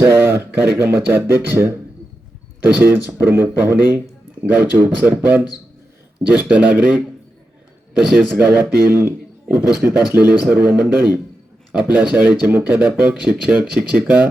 आजच्या कार्यक्रमाचे अध्यक्ष तसेच प्रमुख पाहुणे गावचे उपसरपंच ज्येष्ठ नागरिक तसेच गावातील उपस्थित असलेले सर्व मंडळी आपल्या शाळेचे मुख्याध्यापक शिक्षक शिक्षिका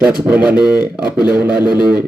त्याचप्रमाणे अकोल्याहून आलेले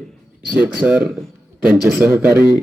शेख सर त्यांचे सहकारी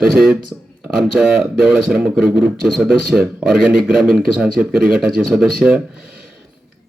तसेच आमच्या देवळा श्रमकरी ग्रुपचे सदस्य ऑर्गॅनिक ग्रामीण किसान शेतकरी गटाचे सदस्य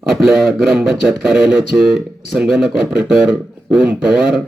आपल्या ग्रामपंचायत कार्यालयाचे संगणक ऑपरेटर ओम पवार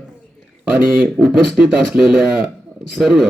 आणि उपस्थित असलेल्या सर्व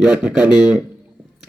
या ठिकाणी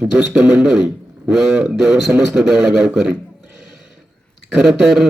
ज्येष्ठ मंडळी व देव समस्त देवळा गावकरी. खर तर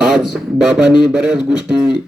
आज बाबांनी बऱ्याच गोष्टी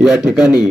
या ठिकाणी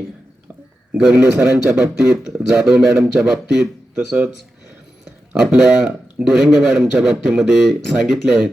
गगने सरांच्या बाबतीत जाधव मॅडमच्या बाबतीत तसंच आपल्या डिरेंगे मॅडमच्या बाबतीमध्ये सांगितले आहेत.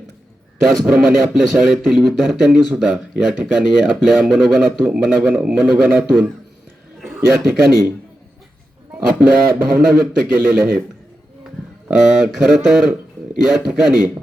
त्याचप्रमाणे आपल्या शाळेतील विद्यार्थ्यांनी सुद्धा या ठिकाणी आपल्या मनोगनातून मनोगण मनोगनातून या ठिकाणी आपल्या भावना व्यक्त केलेल्या आहेत. अ, खरं तर या ठिकाणी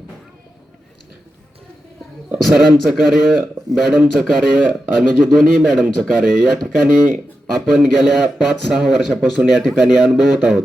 सरांचं कार्य मॅडमचं कार्य आणि म्हणजे दोन्ही मॅडमचं कार्य या ठिकाणी आपण गेल्या पाच सहा वर्षापासून या ठिकाणी अनुभवत आहोत.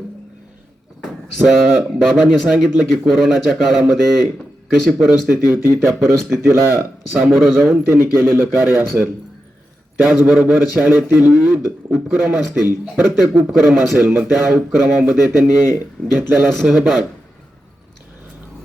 स बाबांनी सांगितलं की कोरोनाच्या काळामध्ये कशी परिस्थिती होती त्या परिस्थितीला सामोरं जाऊन त्यांनी केलेलं कार्य असेल. त्याचबरोबर शाळेतील विविध उपक्रम असतील प्रत्येक उपक्रम असेल मग त्या उपक्रमामध्ये त्यांनी घेतलेला सहभाग.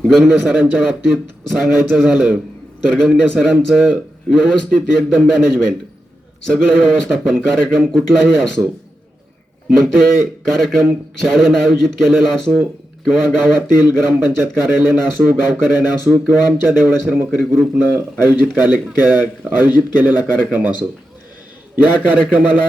गंगणे सरांच्या बाबतीत सांगायचं झालं तर गंगणे सरांचं व्यवस्थित एकदम मॅनेजमेंट सगळं व्यवस्थापन कार्यक्रम कुठलाही असो मग ते कार्यक्रम शाळेनं आयोजित केलेला असो किंवा गावातील ग्रामपंचायत कार्यालयानं असो गावकऱ्याने असो किंवा आमच्या देवळा शर्मकरी ग्रुपनं आयोजित काले आयोजित केलेला कार्यक्रम असो. या कार्यक्रमाला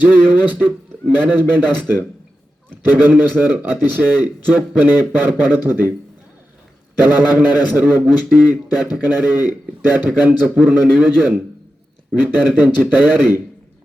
जे व्यवस्थित मॅनेजमेंट असतं ते गंगणे सर अतिशय चोखपणे पार पाडत होते. त्याला लागणाऱ्या सर्व गोष्टी त्या ठिकाणी त्या ठिकाणचं पूर्ण नियोजन विद्यार्थ्यांची तयारी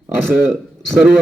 असं सर्व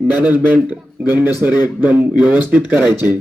मॅनेजमेंट गंगणे सर एकदम व्यवस्थित करायचे.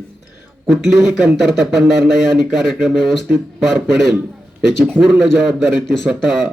कुठलीही कमतरता पडणार नाही आणि कार्यक्रम व्यवस्थित पार पडेल याची पूर्ण जबाबदारी ते स्वतः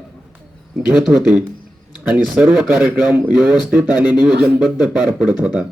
घेत होते. आणि सर्व कार्यक्रम व्यवस्थित आणि नियोजनबद्ध पार पडत होता.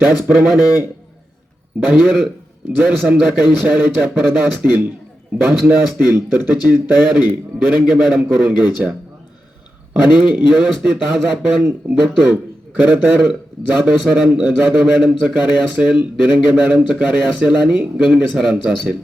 त्याचप्रमाणे बाहेर जर समजा काही शाळेच्या पडदा असतील भाषणं असतील तर त्याची तयारी डिरंगे मॅडम करून घ्यायच्या. आणि व्यवस्थित आज आपण बघतो खर तर जाधव सरां जाधव मॅडमचं कार्य असेल दिरंगे मॅडमचं कार्य असेल आणि गंगणे सरांचं असेल.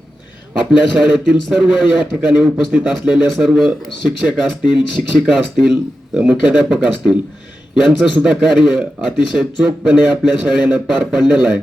आपल्या शाळेतील सर्व या ठिकाणी उपस्थित असलेल्या सर्व शिक्षक असतील शिक्षिका असतील मुख्याध्यापक असतील यांचं सुद्धा कार्य अतिशय चोखपणे आपल्या शाळेनं पार पडलेलं आहे.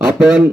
आपण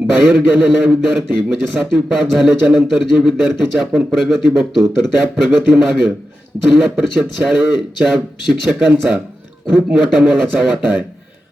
बाहेर गेलेल्या विद्यार्थी म्हणजे सातवी पास झाल्याच्यानंतर जे विद्यार्थ्याची आपण प्रगती बघतो तर त्या प्रगतीमागं जिल्हा परिषद शाळेच्या शिक्षकांचा खूप मोठा मोलाचा वाटा आहे.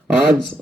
आज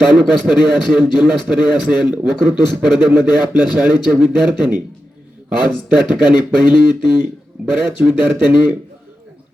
तालुकास्तरीय असेल जिल्हास्तरीय असेल वक्तृत्व स्पर्धेमध्ये आपल्या शाळेच्या विद्यार्थ्यांनी आज त्या ठिकाणी पहिली ती बऱ्याच विद्यार्थ्यांनी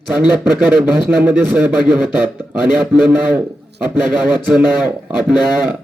चांगल्या प्रकारे भाषणामध्ये सहभागी होतात. आणि आपलं नाव आपल्या गावाचं नाव आपल्या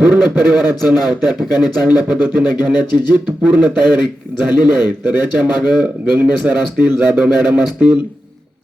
पूर्ण परिवाराचं नाव त्या ठिकाणी चांगल्या पद्धतीनं घेण्याची जी पूर्ण तयारी झालेली आहे तर याच्या मागं गंगणे सर असतील जाधव मॅडम असतील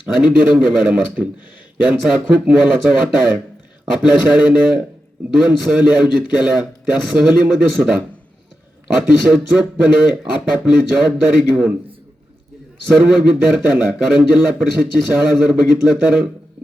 आणि दिरंगे मॅडम असतील. यांचा खूप मोलाचा वाटा आहे. आपल्या शाळेने दोन सहली आयोजित केल्या. त्या सहलीमध्ये सुद्धा अतिशय चोखपणे आपापली जबाबदारी घेऊन सर्व विद्यार्थ्यांना कारण जिल्हा परिषदची शाळा जर बघितलं तर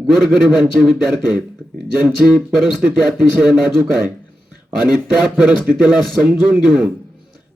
गोरगरिबांचे विद्यार्थी आहेत ज्यांची परिस्थिती अतिशय नाजूक आहे. आणि त्या परिस्थितीला समजून घेऊन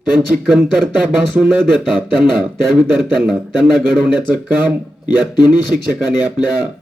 त्यांची कमतरता भासू न देता त्यांना त्या विद्यार्थ्यांना त्यांना घडवण्याचं काम या तिन्ही शिक्षकांनी आपल्या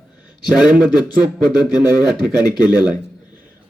शाळेमध्ये चोख पद्धतीनं या ठिकाणी केलेलं आहे.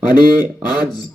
आणि आज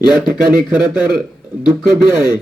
या ठिकाणी खरं तर दुःख बी आहे.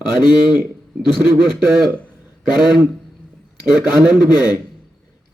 आणि दुसरी गोष्ट कारण एक आनंद बी आहे.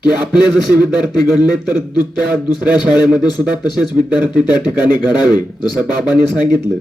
की आपले जसे विद्यार्थी घडले तर त्या दुसऱ्या शाळेमध्ये सुद्धा तसेच विद्यार्थी त्या ठिकाणी घडावे. जसं बाबांनी सांगितलं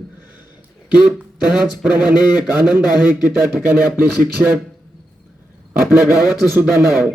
की त्याचप्रमाणे एक आनंद आहे की त्या ठिकाणी आपले शिक्षक आपल्या गावाचं सुद्धा नाव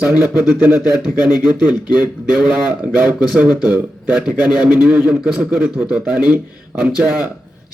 चांगल्या पद्धतीनं त्या ठिकाणी घेतील की एक देवळा गाव कसं होतं त्या ठिकाणी आम्ही नियोजन कसं करत होतो आणि आमच्या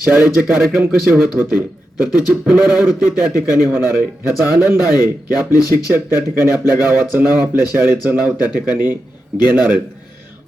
शाळेचे कार्यक्रम कसे होत होते. तर त्याची पुनरावृत्ती त्या ठिकाणी होणार आहे. ह्याचा आनंद आहे की आपले शिक्षक त्या ठिकाणी आपल्या गावाचं नाव आपल्या शाळेचं नाव त्या ठिकाणी घेणार आहेत.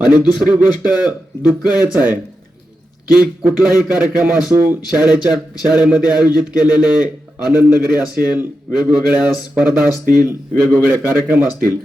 आणि दुसरी गोष्ट दुःख हेच आहे की कुठलाही कार्यक्रम असो शाळेच्या शाळेमध्ये आयोजित केलेले आनंद नगरी असेल वेगवेगळ्या स्पर्धा असतील वेगवेगळे कार्यक्रम असतील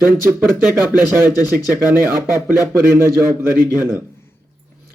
त्यांची प्रत्येक आपल्या शाळेच्या शिक्षकाने आपापल्या परीनं जबाबदारी घेणं.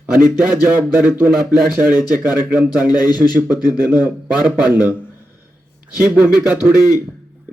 आणि त्या जबाबदारीतून आपल्या शाळेचे कार्यक्रम चांगल्या यशस्वी पद्धतीनं पार पाडणं ही भूमिका थोडी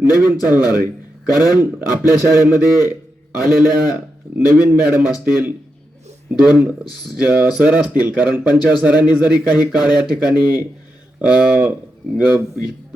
नवीन चालणार आहे. कारण आपल्या शाळेमध्ये आलेल्या नवीन मॅडम असतील दोन सर असतील कारण पंचायत सरांनी जरी काही काळ या ठिकाणी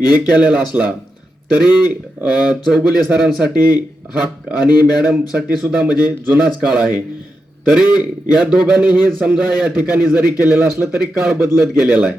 हे केलेला असला तरी चौगुले सरांसाठी हा आणि मॅडमसाठी सुद्धा म्हणजे जुनाच काळ आहे. तरी या दोघांनीही समजा या ठिकाणी जरी केलेलं असलं तरी काळ बदलत गेलेला आहे.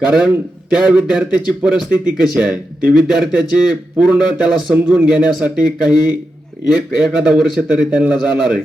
कारण त्या विद्यार्थ्याची परिस्थिती कशी आहे? ते विद्यार्थ्याचे पूर्ण त्याला समजून घेण्यासाठी काही एक एखादा वर्ष तरी त्यांना जाणार आहे.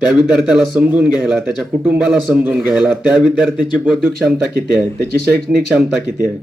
त्या विद्यार्थ्याला समजून घ्यायला त्याच्या कुटुंबाला समजून घ्यायला त्या विद्यार्थ्याची बौद्धिक क्षमता किती आहे? त्याची शैक्षणिक क्षमता किती आहे?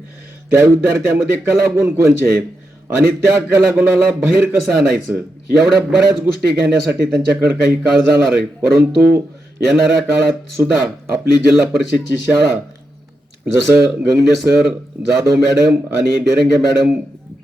त्या विद्यार्थ्यामध्ये कलागुण कोणचे आहेत? आणि त्या कलागुणाला बाहेर कसं आणायचं? एवढ्या बऱ्याच गोष्टी घेण्यासाठी त्यांच्याकडे काही काळ जाणार आहे. परंतु येणाऱ्या काळात सुद्धा आपली जिल्हा परिषदची शाळा जसं गंगणे सर जाधव मॅडम आणि डेरंगे मॅडम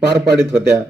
पार पाडित होत्या.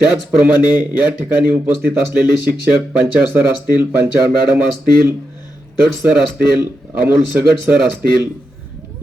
त्याचप्रमाणे या ठिकाणी उपस्थित असलेले शिक्षक पंचायत सर असतील पंचायत मॅडम असतील तट सर असतील अमोल सगट सर असतील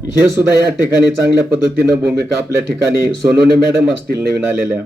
हे सुद्धा या ठिकाणी चांगल्या पद्धतीनं भूमिका आपल्या ठिकाणी सोनोने मॅडम असतील नवीन आलेल्या.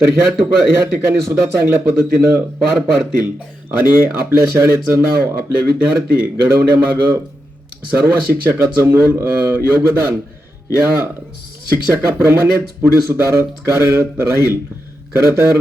तर ह्या टुका ह्या ठिकाणी सुद्धा चांगल्या पद्धतीनं पार पाडतील. आणि आपल्या शाळेचं नाव आपले विद्यार्थी घडवण्यामागं सर्व शिक्षकाचं मोल योगदान या शिक्षकाप्रमाणेच पुढे सुधारत कार्यरत राहील. खरं तर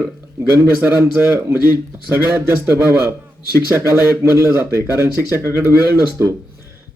गंगे सरांचं म्हणजे सगळ्यात जास्त बाबा शिक्षकाला एक म्हणलं जाते कारण शिक्षकाकडे वेळ नसतो.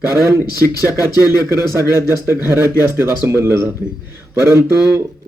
कारण शिक्षकाचे लेकरं सगळ्यात जास्त घायराती असतात असं म्हणलं जाते परंतु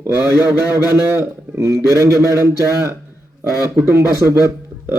योगायोगानं बिरंगे मॅडमच्या कुटुंबासोबत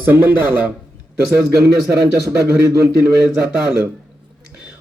संबंध आला. तसंच गंगणे सरांच्या सुद्धा घरी दोन तीन वेळेस जाता आलं.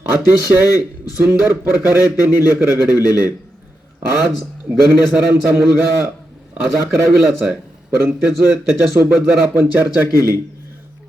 अतिशय सुंदर प्रकारे त्यांनी लेकरं घडविलेले आहेत. आज गगने सरांचा मुलगा आज अकरावीलाच आहे. परंतु त्याचं त्याच्यासोबत जर आपण चर्चा केली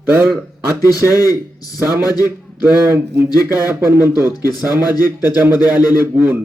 तर अतिशय सामाजिक जे काय आपण म्हणतो की सामाजिक त्याच्यामध्ये आलेले गुण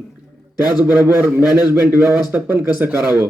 त्याचबरोबर मॅनेजमेंट व्यवस्थापन कसं करावं?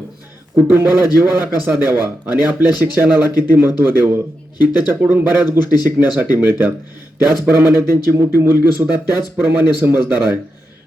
कुटुंबाला जिवाळा कसा द्यावा आणि आपल्या शिक्षणाला किती महत्त्व द्यावं? ही त्याच्याकडून बऱ्याच गोष्टी शिकण्यासाठी मिळतात. त्याचप्रमाणे त्यांची मोठी मुलगी सुद्धा त्याचप्रमाणे समजदार आहे.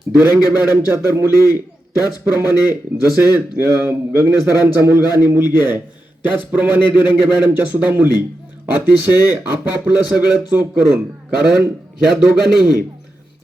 दिरंगे मॅडमच्या तर मुली त्याचप्रमाणे जसे गगनेसरांचा गगने सरांचा मुलगा आणि मुलगी आहे त्याचप्रमाणे दिरंगे मॅडमच्या सुद्धा मुली. अतिशय आपापलं सगळं चोख करून कारण ह्या दोघांनीही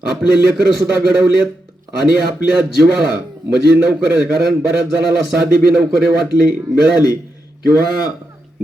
आपले लेकरं सुद्धा घडवलेत आणि आपल्या जिवाळा म्हणजे नोकऱ्या कारण बऱ्याच जणाला साधी बी नोकरी वाटली मिळाली किंवा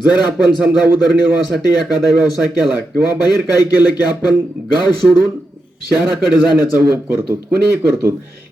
जर आपण समजा उदरनिर्वाहासाठी एखादा व्यवसाय केला किंवा बाहेर काही केलं की आपण गाव सोडून शहराकडे जाण्याचा ओप करतो कुणीही करतो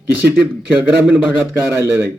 की सिटीत ग्रामीण भागात काय राहिलेलं आहे.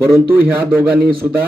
परंतु ह्या दोघांनी सुद्धा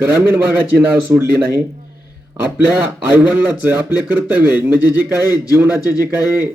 ग्रामीण भागाची नाळ सोडली नाही आपल्या आईवडिलाचं आपले कर्तव्य म्हणजे जे काही जीवनाचे जे काही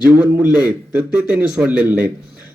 जीवन मूल्य आहेत तर ते त्यांनी सोडलेले नाहीत.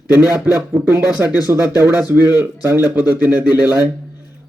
त्यांनी आपल्या कुटुंबासाठी सुद्धा तेवढाच वेळ चांगल्या पद्धतीने दिलेला आहे.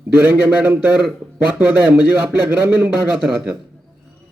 दिरंगे मॅडम तर पाठवदाय म्हणजे आपल्या ग्रामीण भागात राहतात.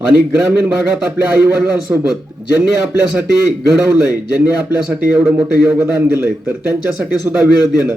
आणि ग्रामीण भागात आपल्या आई वडिलांसोबत ज्यांनी आपल्यासाठी घडवलंय ज्यांनी आपल्यासाठी एवढं मोठं योगदान दिलंय तर त्यांच्यासाठी सुद्धा वेळ देणं.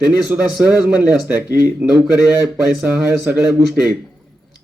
त्यांनी सुद्धा सहज म्हणले असत्या की नोकरी आहे पैसा आहे सगळ्या गोष्टी आहेत.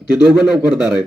ते दोघं नोकरदार आहेत.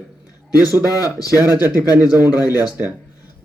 ते सुद्धा शहराच्या ठिकाणी जाऊन राहिले असत्या.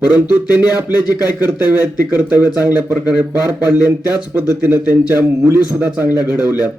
परंतु त्यांनी आपले जे काही कर्तव्य आहेत ते कर्तव्य चांगल्या प्रकारे पार पाडले आणि त्याच पद्धतीनं त्यांच्या मुली सुद्धा चांगल्या घडवल्यात.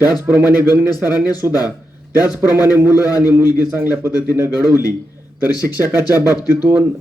त्याचप्रमाणे गंगणे सरांनी सुद्धा त्याचप्रमाणे मुलं आणि मुलगी चांगल्या पद्धतीनं घडवली. तर शिक्षकाच्या बाबतीतून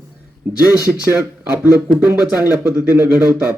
जे शिक्षक आपलं कुटुंब चांगल्या पद्धतीनं घडवतात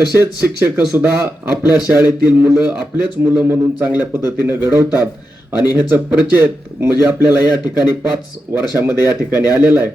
तसेच शिक्षक सुद्धा आपल्या शाळेतील मुलं आपलेच मुलं म्हणून चांगल्या पद्धतीनं घडवतात. आणि ह्याचं परिचय म्हणजे आपल्याला या ठिकाणी पाच वर्षामध्ये या ठिकाणी आलेलं आहे.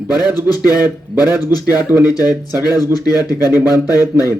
बऱ्याच गोष्टी आहेत बऱ्याच गोष्टी आठवणीच्या आहेत सगळ्याच गोष्टी या ठिकाणी मानता येत नाहीत.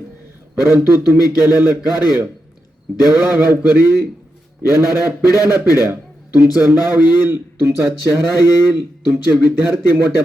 परंतु तुम्ही केलेलं कार्य देवळा गावकरी येणाऱ्या पिढ्याना पिढ्या तुमचं नाव येईल तुमचा चेहरा येईल तुमचे विद्यार्थी मोठ्या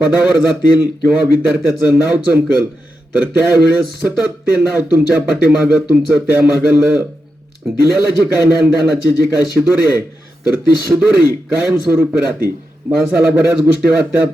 पदावर जातील किंवा विद्यार्थ्याचं नाव चमकल तर त्यावेळेस सतत ते नाव तुमच्या पाठीमागं तुमचं त्या मागलं दिलेलं जे काय ज्ञानदानाचे जे काय शिदोरी आहे तर ती शिदोरी कायमस्वरूपी राहते. माणसाला बऱ्याच गोष्टी वाटतात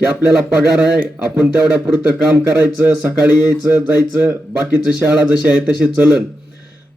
की आपल्याला पगार आहे आपण तेवढ्या पुरतं काम करायचं सकाळी यायचं जायचं बाकीचं शाळा जशी आहे तशी चलन.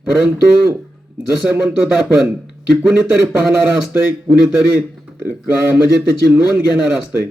परंतु जसं म्हणतो आपण की कुणीतरी पाहणारा असतंय कुणीतरी म्हणजे त्याची नोंद घेणार असतंय.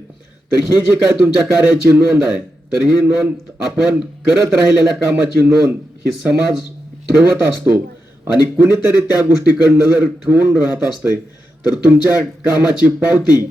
तर ही जी काय तुमच्या कार्याची नोंद आहे तर ही नोंद आपण करत राहिलेल्या कामाची नोंद ही समाज ठेवत असतो. आणि कुणीतरी त्या गोष्टीकडे नजर ठेवून राहत असतंय तर तुमच्या कामाची पावती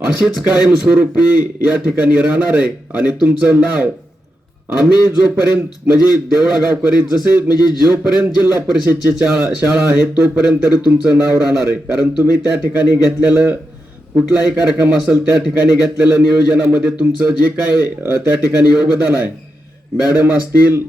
अशीच कायमस्वरूपी या ठिकाणी राहणार आहे. आणि तुमचं नाव आम्ही जोपर्यंत म्हणजे देवळा गावकरी जसे म्हणजे जोपर्यंत जिल्हा परिषदची शाळा शाळा आहे तोपर्यंत तरी तुमचं नाव राहणार आहे. कारण तुम्ही त्या ठिकाणी घेतलेलं कुठलाही कार्यक्रम असेल त्या ठिकाणी घेतलेलं नियोजनामध्ये तुमचं जे काय त्या ठिकाणी योगदान आहे. मॅडम असतील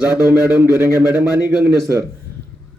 जाधव मॅडम ढिरंगे मॅडम आणि गंगणे सर.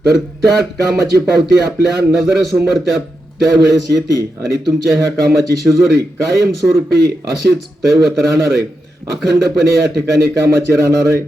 तर त्या कामाची पावती आपल्या नजरेसमोर त्या त्यावेळेस येते आणि तुमच्या ह्या कामाची शिजोरी कायमस्वरूपी अशीच दैवत राहणार आहे. अखंडपणे या ठिकाणी कामाची राहणार आहे.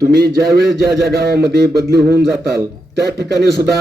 तुम्ही ज्यावेळेस ज्या ज्या गावामध्ये बदली होऊन जाताल त्या ठिकाणी सुद्धा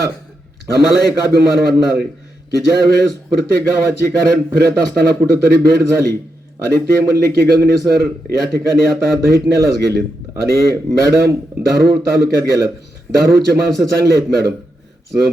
आम्हाला एक अभिमान वाटणार आहे की ज्या वेळेस प्रत्येक गावाची कारण फिरत असताना कुठंतरी भेट झाली आणि ते म्हणले की गंगणे सर या ठिकाणी आता दहिटण्यालाच गेलेत आणि मॅडम धारूळ तालुक्यात गेल्यात. दारूचे माणसं चांगले आहेत मॅडम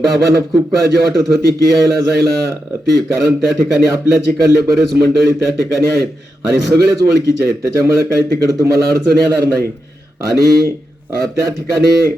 बाबाला खूप काळजी वाटत होती की यायला जायला. ती कारण त्या ठिकाणी आपल्याच इकडले बरेच मंडळी त्या ठिकाणी आहेत आणि सगळेच ओळखीचे आहेत. त्याच्यामुळे काही तिकडे तुम्हाला अडचण येणार नाही. आणि त्या ठिकाणी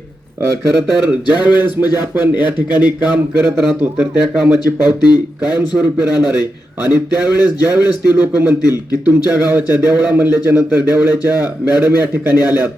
खरं तर ज्या वेळेस म्हणजे आपण या ठिकाणी काम करत राहतो तर त्या कामाची पावती कायमस्वरूपी राहणार आहे. आणि त्यावेळेस ज्या वेळेस ती लोक म्हणतील की तुमच्या गावाच्या देवळा म्हणल्याच्या नंतर देवळ्याच्या मॅडम या ठिकाणी आल्यात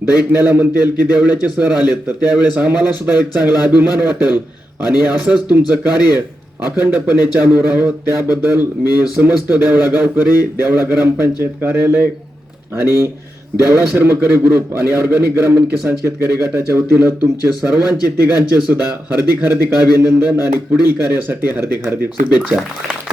दैटण्याला म्हणतील की देवळ्याचे सर आलेत तर त्यावेळेस आम्हाला सुद्धा एक चांगला अभिमान वाटेल. आणि असंच तुमचं कार्य अखंडपणे चालू राहो त्याबद्दल मी समस्त देवळा गावकरी देवळा ग्रामपंचायत कार्यालय आणि देवळा शर्मकरी ग्रुप आणि ऑर्गॅनिक ग्रामीण किसान शेतकरी गटाच्या वतीनं तुमचे सर्वांचे तिघांचे सुद्धा हार्दिक हार्दिक अभिनंदन आणि पुढील कार्यासाठी हार्दिक हार्दिक शुभेच्छा.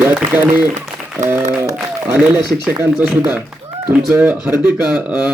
या ठिकाणी आलेल्या शिक्षकांचं सुद्धा तुमचं हार्दिक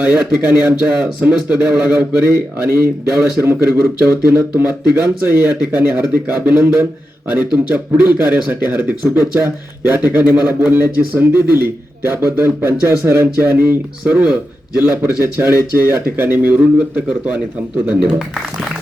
या ठिकाणी आमच्या समस्त देवळा गावकरी आणि देवळा शर्मकरी ग्रुपच्या वतीनं तुम्हा तिघांचं या ठिकाणी हार्दिक अभिनंदन आणि तुमच्या पुढील कार्यासाठी हार्दिक शुभेच्छा. या ठिकाणी मला बोलण्याची संधी दिली. त्याबद्दल पंचायत सरांचे आणि सर्व जिल्हा परिषद शाळेचे या ठिकाणी मी ऋण व्यक्त करतो आणि थांबतो. धन्यवाद.